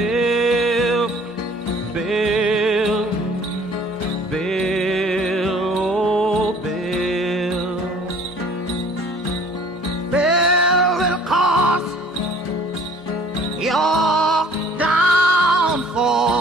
Bill, Bill, Bill, oh Bill. Bill will cause your downfall.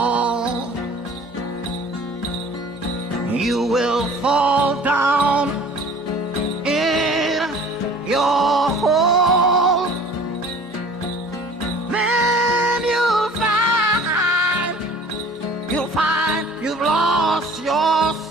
You will fall.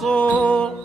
Soul.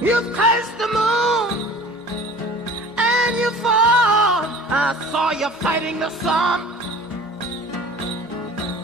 You've cursed the moon and you fall. I saw you fighting the sun.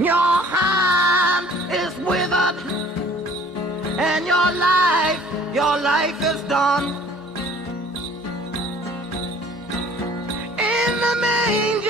Your hand is withered, and your life, your life is done. In the manger,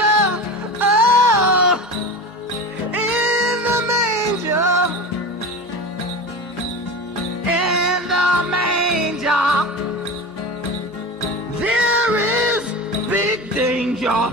danger.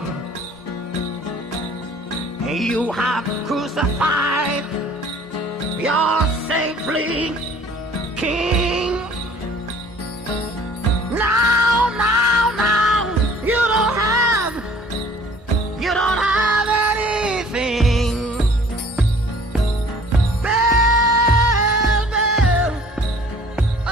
You have crucified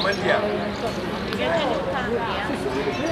Quelli ha.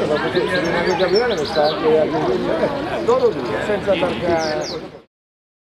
Dopo che se non camminare quest'anno, loro due, senza targare.